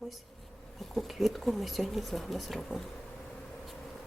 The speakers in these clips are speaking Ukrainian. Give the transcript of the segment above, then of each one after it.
Ось таку квітку ми сьогодні з вами зробимо.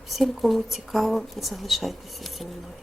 Всім, кому цікаво, залишайтеся зі мною.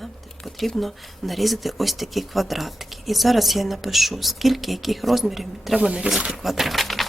Нам потрібно нарізати ось такі квадратики. І зараз я напишу, скільки яких розмірів треба нарізати квадратики.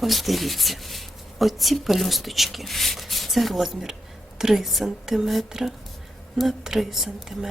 Ось дивіться, оці пелюсточки це розмір 3 см на 3 см.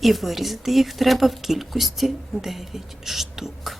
І вирізати їх треба в кількості 9 штук.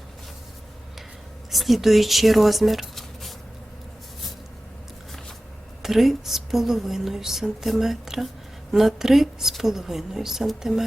Слідуючий розмір 3,5 см на 3,5 см.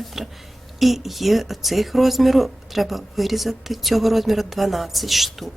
І є цих розміру, треба вирізати цього розміру 12 штук.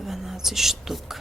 12 штук.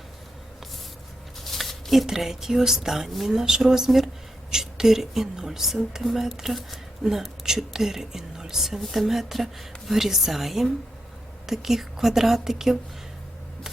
І третій, останній наш розмір 4,0 см на 4,0 см. Вирізаємо таких квадратиків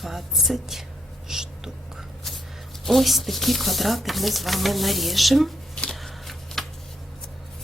20 штук. Ось такі квадрати ми з вами наріжемо.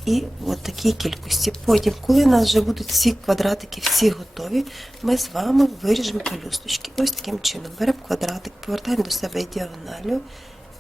І от такій кількості. Потім, коли у нас вже будуть всі квадратики, всі готові, ми з вами виріжемо пелюсточки. Ось таким чином. Беремо квадратик, повертаємо до себе діагоналю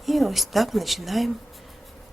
і ось так починаємо,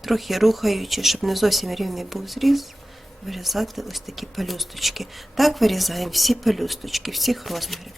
трохи рухаючи, щоб не зовсім рівний був зріз, вирізати ось такі пелюсточки. Так вирізаємо всі пелюсточки, всіх розмірів.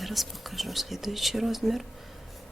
Зараз покажу слідуючий розмір.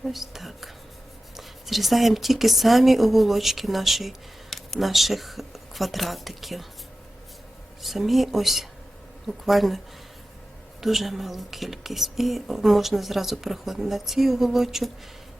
Ось так. Зрізаємо тільки самі уголочки нашої наших квадратиків. Самі ось буквально дуже малу кількість. І можна зразу переходити на цей уголочок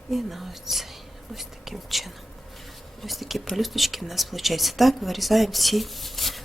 і на оцей. Ось таким чином. Ось такі пелюсточки в нас виходить. Так, вирізаємо всі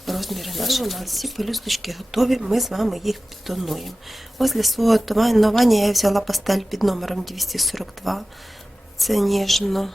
розміри наші. У нас всі пелюсточки готові, ми з вами їх підтонуємо. Ось для свого тонування я взяла пастель під номером 242. Це ніжно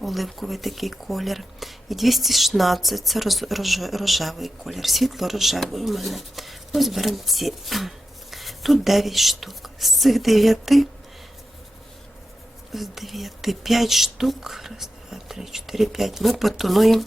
оливковий такий колір. І 216 це роз, рож, рожевий колір, світло-рожевий у мене. Ось беремо ці. Тут 9 штук. З цих 9, з 9, 5 штук. Раз, два, три, чотири, п'ять. Ми потонуємо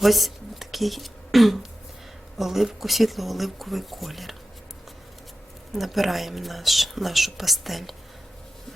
ось такий оливку, світло-оливковий колір. Набираємо наш, нашу пастель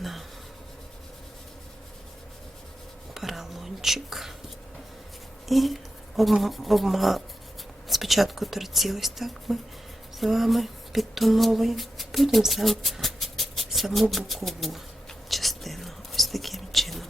на поролончик. І обма, спочатку торці ось так ми з вами підтоновуємо, потім сам, саму бокову частину, ось таким чином.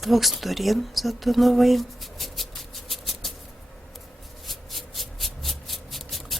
З двох сторін затоновуємо.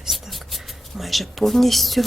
Ось так, майже повністю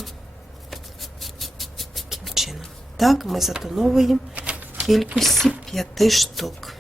таким чином. Так, ми затоновуємо в кількості 5 штук.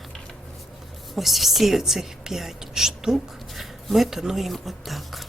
Ось всі цих 5 штук ми тонуємо отак.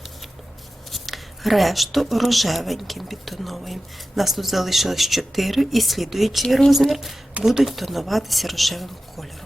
Решту рожевеньким підтоновуємо. У нас тут залишилось 4 і слідуючий розмір будуть тонуватися рожевим кольором.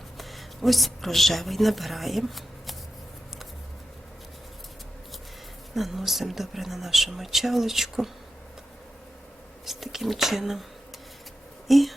Ось рожевий набираємо, наносимо добре на нашу мочалочку. Ось таким чином. І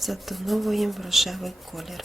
затоновуємо рожевий колір.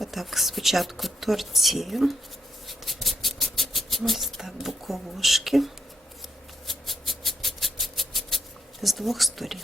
Отак спочатку торці, ось так боковушки з двох сторін.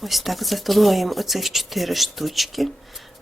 Ось так затонуємо оцих чотири штучки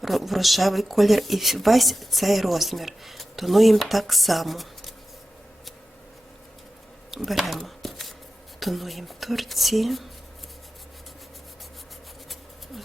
в рожевий колір і весь цей розмір. Тонуємо так само. Беремо, тонуємо торці.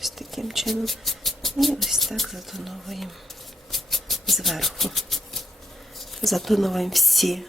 Ось таким чином. І ось так затоновуємо зверху. Затоновуємо всі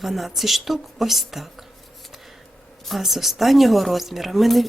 12 штук, ось так. А з останнього розміру ми не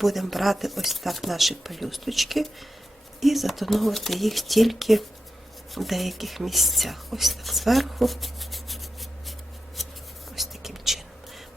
будемо брати ось так наші пелюсточки і затоновувати їх тільки в деяких місцях. Ось так зверху. Ось таким чином.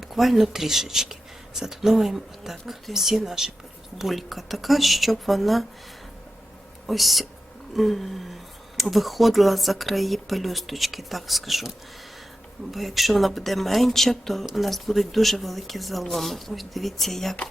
Буквально трішечки. Затоновуємо отак. Всі наші пелюстки булька така, щоб вона ось виходила за краї пелюсточки, так скажу. Бо якщо вона буде менша, то у нас будуть дуже великі заломи. Ось дивіться, як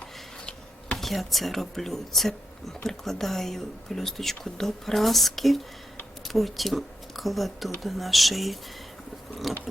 я це роблю. Це прикладаю пелюсточку до праски, потім кладу до нашої,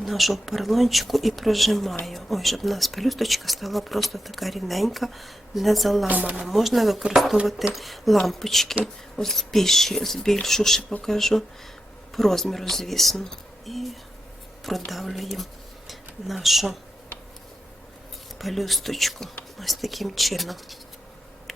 нашого поролончику і прожимаю. Ой, щоб у нас пелюсточка стала просто така рівненька, не заламана. Можна використовувати лампочки, ось більші, збільшу, ще покажу, по розміру, звісно. І продавлюємо нашу пелюсточку ось таким чином.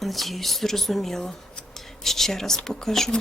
Надіюсь, зрозуміло. Ще раз покажу.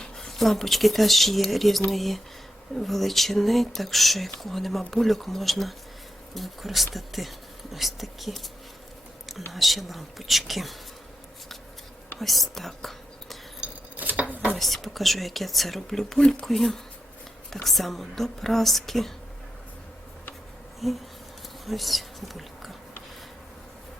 Лампочки теж є різної величини, так що якого нема бульок, можна використати ось такі наші лампочки. Ось так. Ось покажу, як я це роблю булькою. Так само до праски. І ось булька.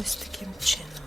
Ось таким чином.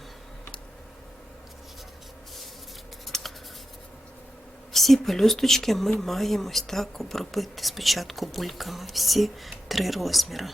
Всі пелюсточки ми маємо ось так обробити спочатку бульками, всі три розміри.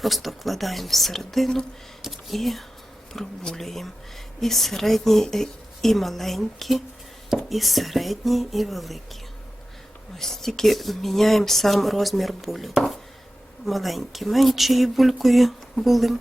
Просто вкладаємо всередину і пробулюємо. І середні, е, і маленькі, і середні, і великі. Ось тільки міняємо сам розмір бульок. Маленькі меншою булькою булим.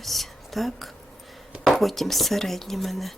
Ось так. Потім середні мене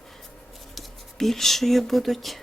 більшою будуть.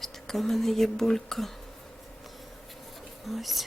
Ось така в мене є булька. Ось.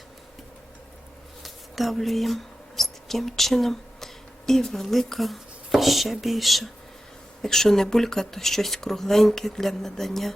Ставлюємо ось таким чином. І велика ще більша. Якщо не булька, то щось кругленьке для надання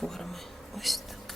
форми. Ось так.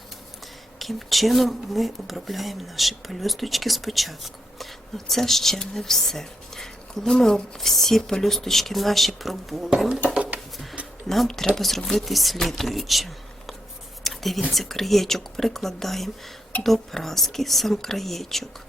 Таким чином ми обробляємо наші пелюсточки спочатку. Ну це ще не все. Коли ми всі пелюсточки наші пробулимо, нам треба зробити слідуюче. Дивіться, краєчок прикладаємо до праски, сам краєчок.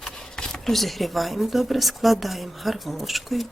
Розігріваємо добре, складаємо гармошкою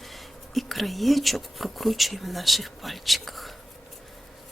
і краєчок прокручуємо в наших пальчиках.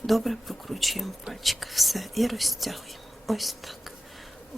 Добре прокручуємо пальчики. Все, і розтягуємо. Ось так.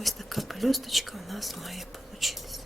Ось така пелюсточка у нас має получитися.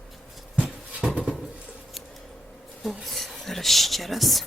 Ось, зараз ще раз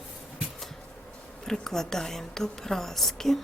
прикладаємо до праски,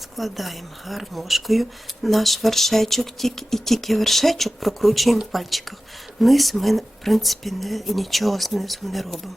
складаємо гармошкою наш вершечок і тільки вершечок прокручуємо в пальчиках. Вниз ми, в принципі, не, нічого знизу не робимо.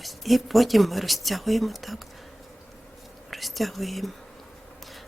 Ось. І потім ми розтягуємо так, розтягуємо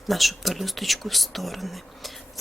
нашу пелюсточку в сторони.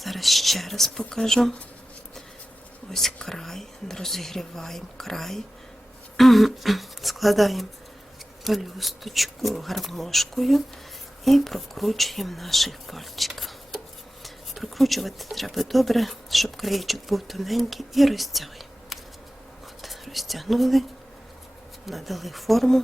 Зараз ще раз покажу. Ось край, розігріваємо край, складаємо пелюсточку гармошкою і прокручуємо наших пальчиках. Прокручувати треба добре, щоб краєчок був тоненький і розтягуємо. От, розтягнули, надали форму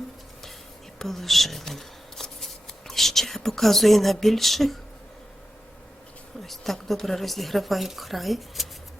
і положили. Ще показую на більших. Ось так добре розігріваю край,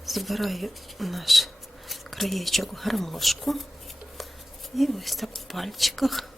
збираю наш краєчок гармошку. І ось так в пальчиках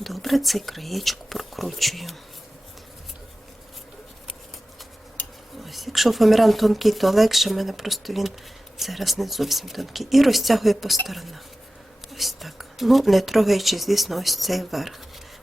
добре цей краєчок прокручую. Ось, якщо фоаміран тонкий, то легше, в мене просто він зараз не зовсім тонкий. І розтягую по сторонах. Ось так. Ну, не трогаючи, звісно, ось цей верх.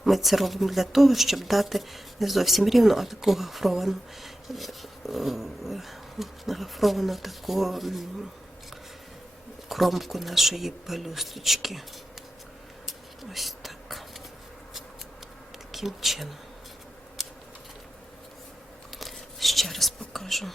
Ми це робимо для того, щоб дати не зовсім рівну, а таку гафровану, е, гафровану таку кромку нашої пелюсточки. Ось. Таким чином. Ще раз покажу.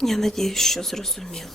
Я надіюсь, що зрозуміло.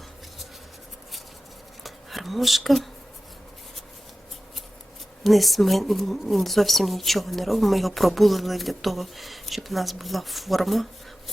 Гармошка. Низ ми зовсім нічого не робимо. Ми його пробулили для того, щоб у нас була форма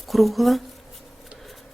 кругла.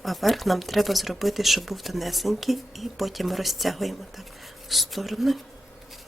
А верх нам треба зробити, щоб був тонесенький, і потім розтягуємо так в сторони,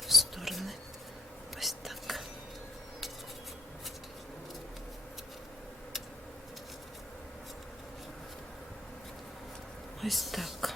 в сторони. Ось так. Ось так.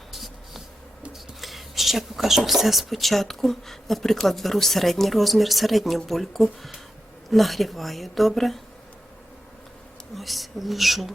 Ще покажу все спочатку. Наприклад, беру середній розмір, середню бульку, нагріваю добре. Ось ложу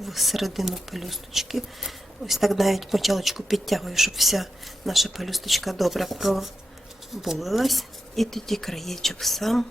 в середину пелюсточки, Ось так навіть мочалочку підтягую, щоб вся наша пелюсточка добре пробулилась. І тоді краєчок сам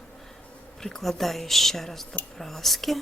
прикладаю ще раз до праски,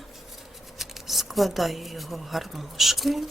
складаю його гармошкою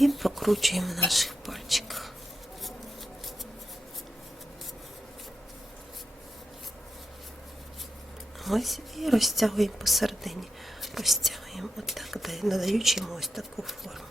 і прокручуємо в наших пальчиках. Ось і розтягуємо посередині. Розтягуємо отак, надаючи йому ось таку форму.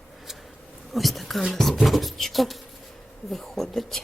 Ось така у нас пірочка виходить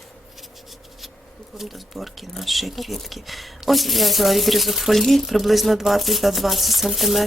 до зборки нашої квітки. Ось я взяла відрізок фольги приблизно 20 на 20 см.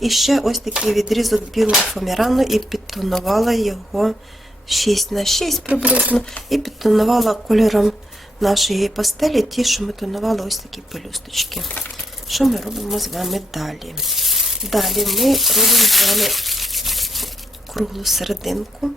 І ще ось такий відрізок білого фомірану і підтонувала його 6 на 6 приблизно. І підтонувала кольором нашої пастелі, ті, що ми тонували ось такі пелюсточки. Що ми робимо з вами далі? Далі ми робимо з вами круглу серединку.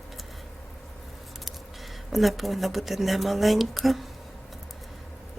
Вона повинна бути не маленька.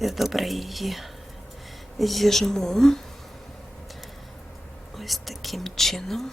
Я добре її зіжму. Ось таким чином.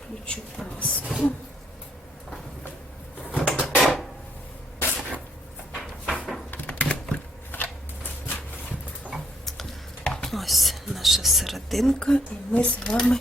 Включу паску. Ось наша серединка, і ми з вами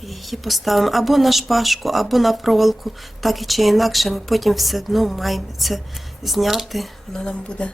її поставимо або на шпажку, або на проволоку, так і чи інакше, ми потім все одно маємо це зняти, воно нам буде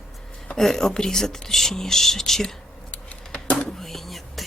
обрізати точніше, чи вийняти.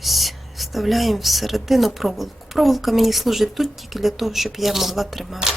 Ось, вставляємо всередину проволоку. Проволока мені служить тут тільки для того, щоб я могла тримати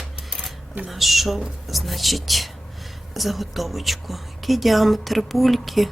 нашу, значить, заготовочку. Який діаметр бульки?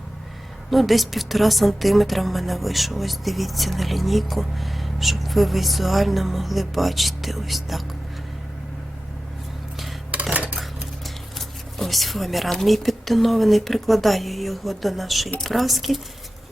Ну, десь півтора сантиметра в мене вийшов. Ось дивіться на лінійку, щоб ви візуально могли бачити. Ось. Так. Ось фоаміран мій підтонований. Прикладаю його до нашої праски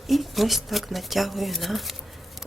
і ось так натягую на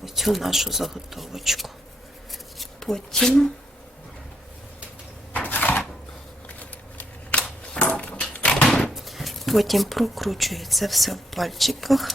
оцю нашу заготовочку. Потім Потім прокручую це все в пальчиках.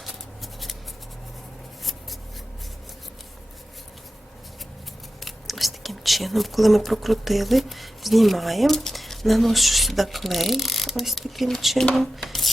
Ось таким чином, коли ми прокрутили, знімаємо, наношу сюди клей, ось таким чином,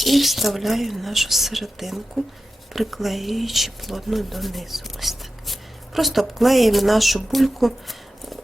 і вставляю нашу серединку, приклеюючи плотно донизу. Ось так. Просто обклеїмо нашу бульку,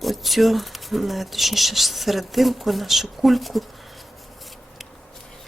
оцю, е, точніше, серединку, нашу кульку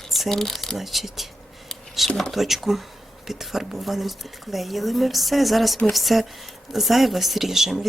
цим, значить, шматочком підфарбованим підклеїли ми все. Зараз ми все зайве зріжемо,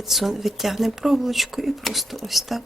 відтягнемо проволочку і просто ось так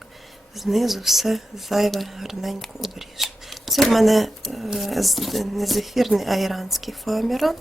знизу все зайве гарненько обріжемо. Це в мене е, не зефірний, а іранський фоаміран.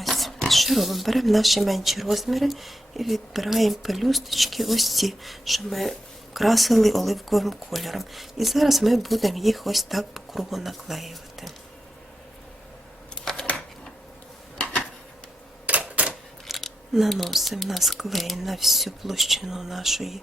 Ось, що робимо? Беремо наші менші розміри і відбираємо пелюсточки, ось ці, що ми красили оливковим кольором. І зараз ми будемо їх ось так по кругу наклеювати. Наносимо на клей на всю площину нашої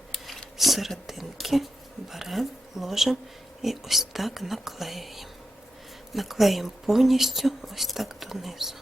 серединки, беремо, ложимо і ось так наклеюємо. Наклеїмо повністю ось так донизу.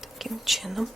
Таким чином,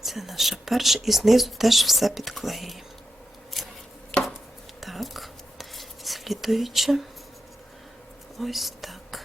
це наша перша, і знизу теж все підклеюємо. Так, слідуючи, ось так.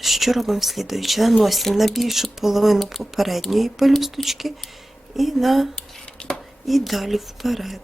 Що робимо слідуючи? Наносимо на більшу половину попередньої пелюсточки і на і далі вперед.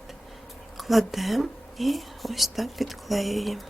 Кладемо і ось так підклеюємо,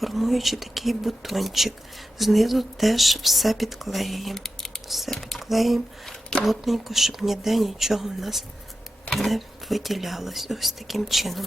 формуючи такий бутончик. Знизу теж все підклеюємо. Все підклеїмо плотненько, щоб ніде нічого в нас не виділялось. Ось таким чином.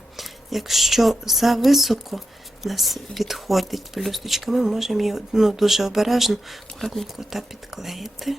Якщо зависоко в нас відходить пелюсточка, ми можемо її ну, дуже обережно, акуратненько так підклеїти.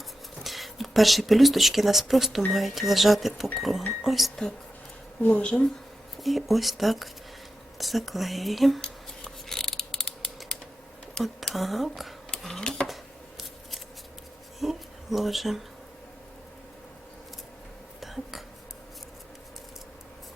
Перші пелюсточки нас просто мають лежати по кругу. Ось так ложимо і ось так заклеюємо. Отак. От. І ложимо. Так.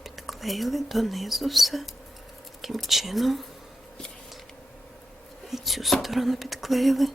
Підклеїли донизу все. Таким чином. І цю сторону підклеїли.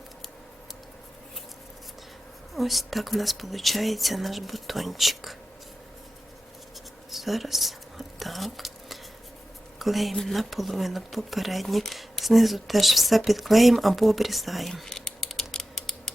Ось так у нас виходить наш бутончик. зараз. Отак. Клеїмо наполовину попередній. Знизу теж все підклеїмо або обрізаємо.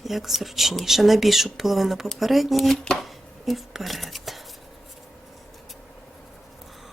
Як зручніше. На більшу половину попередньої і вперед.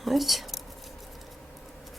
Ось.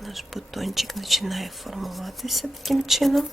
Наш бутончик починає формуватися таким чином.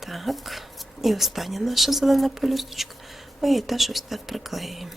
Так. І остання наша зелена пелюсточка. Ми її теж ось так приклеюємо.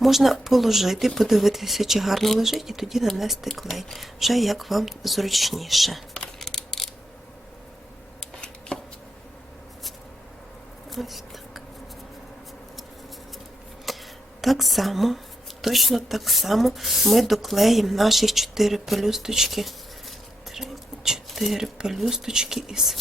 Можна положити, подивитися, чи гарно лежить, і тоді нанести клей. Вже як вам зручніше. Ось так. Так само, точно так само ми доклеїмо наші чотири пелюсточки. Три, чотири пелюсточки із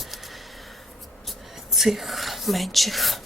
цих менших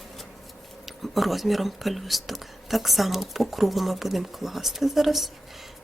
розміром пелюсток. Так само по кругу ми будемо класти зараз.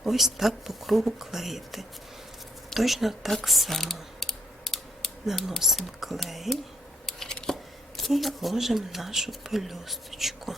Ось так по кругу клеїти. Точно так само. Наносимо клей і ложимо нашу пелюсточку.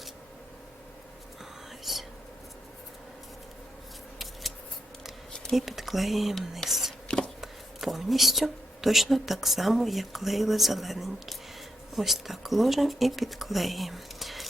Ось. І підклеюємо низ. Повністю, точно так само, як клеїли зелененькі. Ось так ложимо і підклеюємо.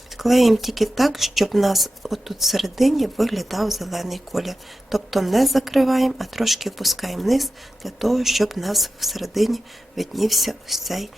Підклеїмо тільки так, щоб у нас отут всередині виглядав зелений колір. Тобто не закриваємо, а трошки опускаємо вниз, для того, щоб у нас всередині виднівся ось цей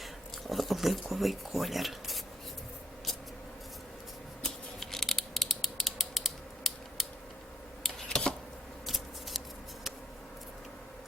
оливковий колір.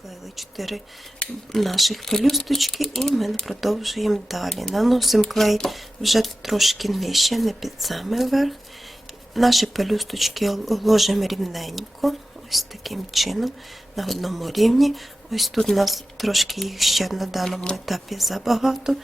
Клеїли 4 наших пелюсточки і ми продовжуємо далі. Наносимо клей вже трошки нижче, не під самий верх. Наші пелюсточки ложимо рівненько, ось таким чином, на одному рівні. Ось тут у нас трошки їх ще на даному етапі забагато,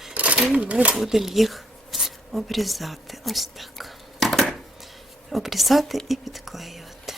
і ми будемо їх обрізати. Ось так. Обрізати і підклеювати.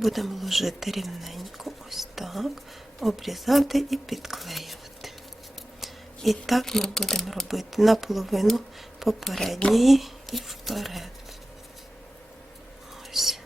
Будемо ложити рівненько, ось так, обрізати і підклеювати. І так ми будемо робити наполовину попередньої і вперед. Ось.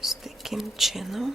Ось таким чином.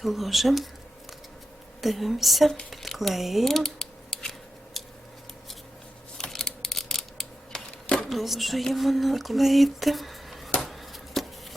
Ось ложимо, дивимося, підклеюємо. Продовжуємо наклеїти.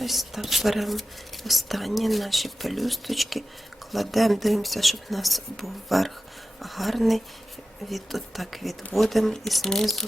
Ось так беремо останні наші пелюсточки, кладемо, дивимося, щоб у нас був верх гарний. Від, отак відводимо і знизу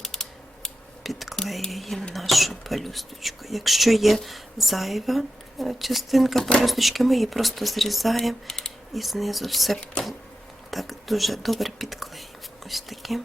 підклеюємо нашу пелюсточку. Якщо є зайва частинка пелюсточки, ми її просто зрізаємо і знизу все так дуже добре підклеїмо. Ось таким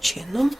чином.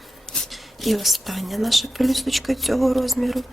І остання наша пелюсточка цього розміру.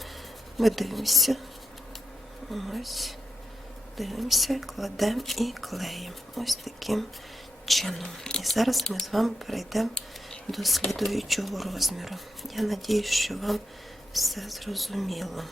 Ми дивимося. Ось. Дивимося, кладемо і клеїмо. Ось таким чином. І зараз ми з вами перейдемо до слідуючого розміру. Я надію, що вам все зрозуміло.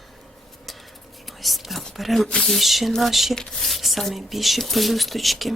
Ось так. Беремо більші наші, самі більші пелюсточки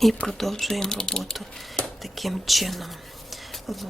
і продовжуємо роботу таким чином.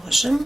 Ложимо.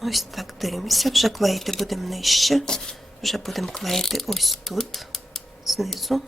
Ось так дивимося. Вже клеїти будемо нижче. Вже будемо клеїти ось тут, знизу.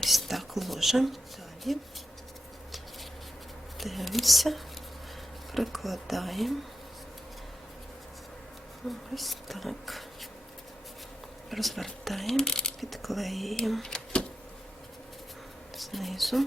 Ось так ложимо. Далі. Дивимося, прикладаємо. Ось так. Розвертаємо, підклеюємо знизу.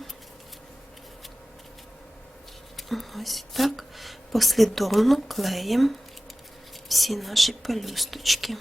Ось так. Послідовно клеїмо всі наші пелюсточки.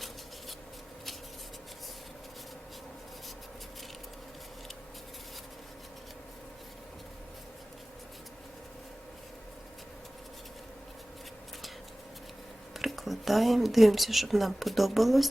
Прикладаємо, дивимося, щоб нам подобалось,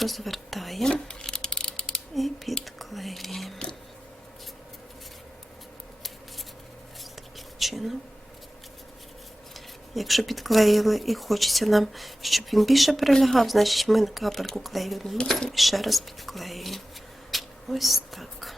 розвертаємо і підклеюємо. Ось таким чином. Якщо підклеїли і хочеться нам, щоб він більше прилягав, значить ми на капельку клею наносимо і ще раз підклеюємо. Ось так.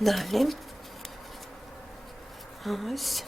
Далі. Ось.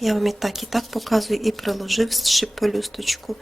Я вам і так, і так показую, і приложив ще пелюсточку,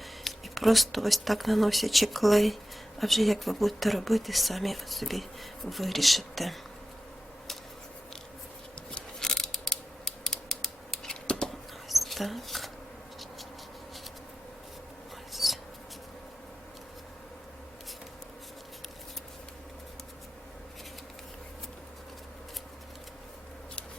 і просто ось так наносячи клей. А вже як ви будете робити, самі собі вирішите. Ось так. Ось.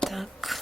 Так.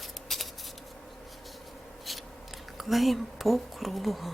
Клеїмо кругу.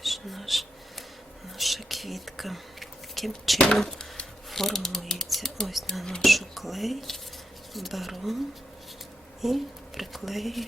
Ось наш, наша квітка. Таким чином формується. Ось наношу клей, беру і приклею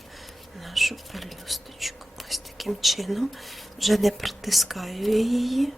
нашу пелюсточку. Ось таким чином вже не притискаю її,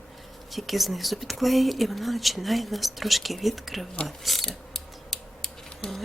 тільки знизу підклею, і вона починає нас трошки відкриватися.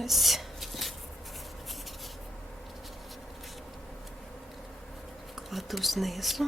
Ось. Кладу знизу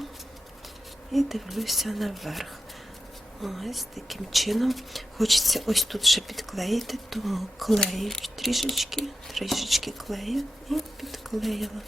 і дивлюся наверх. Ось таким чином. Хочеться ось тут ще підклеїти, тому клею трішечки, трішечки клею і підклеїла.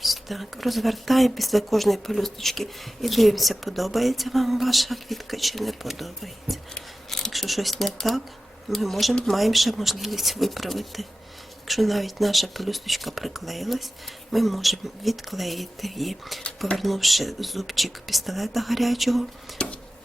Ось так. Розвертаємо після кожної пелюсточки і дивимося, подобається вам ваша квітка чи не подобається. Якщо щось не так, ми можемо, маємо ще можливість виправити. Якщо навіть наша пелюсточка приклеїлась, ми можемо відклеїти її, повернувши зубчик пістолета гарячого,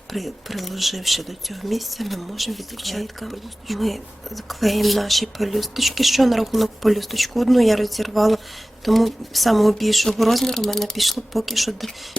при, приложивши до цього місця, ми можемо відклеїти. Ми клеїмо наші пелюсточки. Що на рахунок пелюсточку? Одну я розірвала, тому самого більшого розміру в мене пішло поки що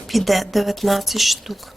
піде 19 штук.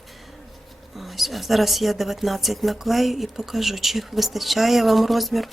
Ось, а зараз я 19 наклею і покажу, чи вистачає вам розмір,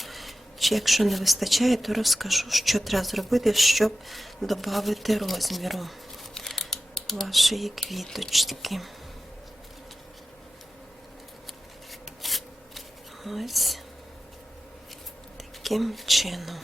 чи якщо не вистачає, то розкажу, що треба зробити, щоб додати розміру вашої квіточки. Ось таким чином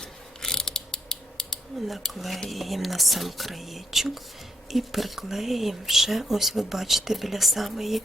наклеюємо на сам краєчок і приклеюємо ще, ось ви бачите, біля самої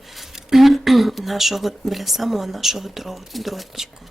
нашого, біля самого нашого дротчику.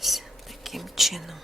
Ось, таким чином.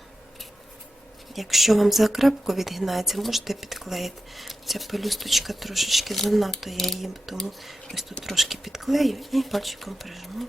Якщо вам закрепко відгинається, можете підклеїти. Ця пелюсточка трошечки занадто я їм, тому ось тут трошки підклею і пальчиком прижму,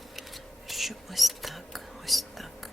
щоб ось так, ось так.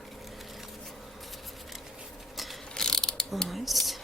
Ось.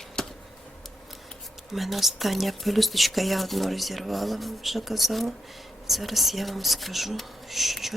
У мене остання пелюсточка, я одну розірвала, вам вже казала. Зараз я вам скажу, що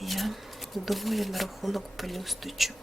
я думаю на рахунок пелюсточок.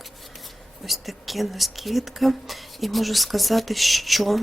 Ось таке у нас квітка. І можу сказати, що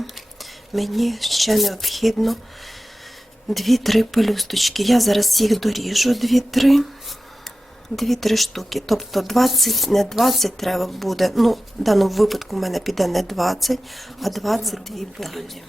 мені ще необхідно 2-3 пелюсточки. Я зараз їх доріжу 2-3. 2-3 штуки. Тобто 20, не 20 треба буде. Ну, в даному випадку в мене піде не 20, а 22 пелюстки.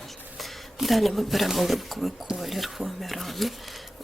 Далі ми беремо оливковий колір фоамірану.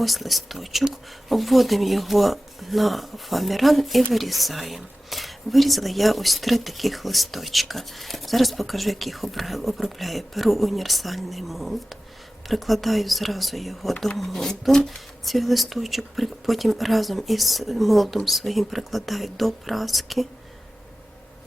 Ось листочок, обводимо його на фоаміран і вирізаємо. Вирізала я ось три таких листочка. Зараз покажу, як їх обробляю. Беру універсальний молд, прикладаю зразу його до молду, цей листочок, потім разом із молдом своїм прикладаю до праски,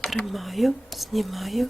тримаю, знімаю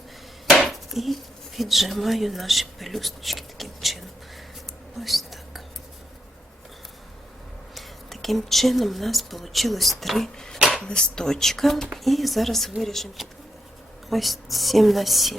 і віджимаю наші пелюсточки таким чином. Ось. Таким чином у нас вийшло три листочка. І зараз виріжемо ось 7 на 7.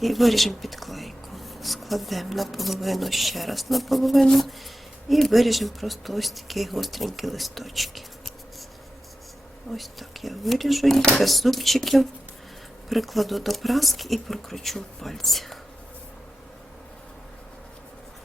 І виріжемо підклейку. Складемо наполовину ще раз наполовину. І виріжемо просто ось такі гостренькі листочки. Ось так я виріжу їх без зубчиків, прикладу до праски і прокручу в пальцях.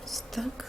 Ось так.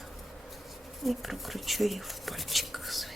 І прокручу їх в пальчиках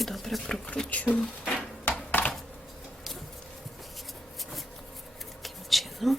добре прокручуємо. Таким чином.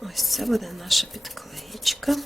Ось це буде наша підклеїчка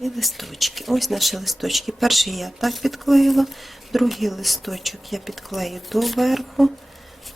і листочки. Ось наші листочки. Перший я так підклеїла, другий листочок я підклею доверху.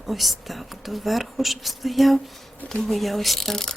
Ось так, доверху щоб стояв. Тому я ось так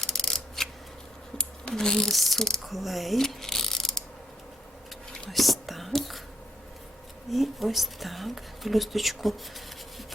нанесу клей. Ось так. І ось так. Блюсточку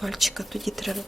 пальчика тоді треба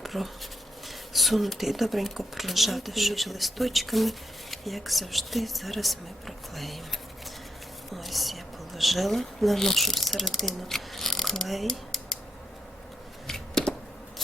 просунути і добренько прожати, щоб листочками, як завжди, зараз ми проклеїмо. Ось я положила, наношу всередину клей.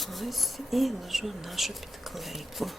Ось і ложу нашу підклейку.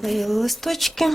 Клеїли листочки,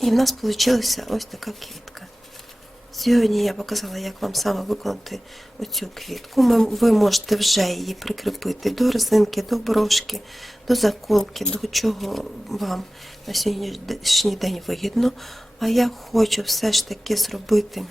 і в нас вийшла ось така квітка. Сьогодні я показала, як вам саме виконати оцю квітку. Ви можете вже її прикріпити до резинки, до брошки, до заколки, до чого вам на сьогоднішній день вигідно. А я хочу все ж таки зробити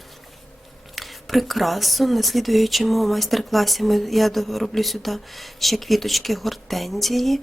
прикрасу. На слідуючому майстер-класі я дороблю сюди ще квіточки гортензії,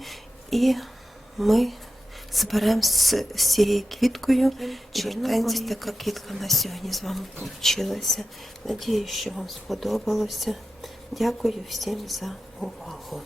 і ми зберемо з, цією квіткою. Ось така квітка на сьогодні з вами вийшла. Надіюсь, що вам сподобалося. Дякую всім за увагу.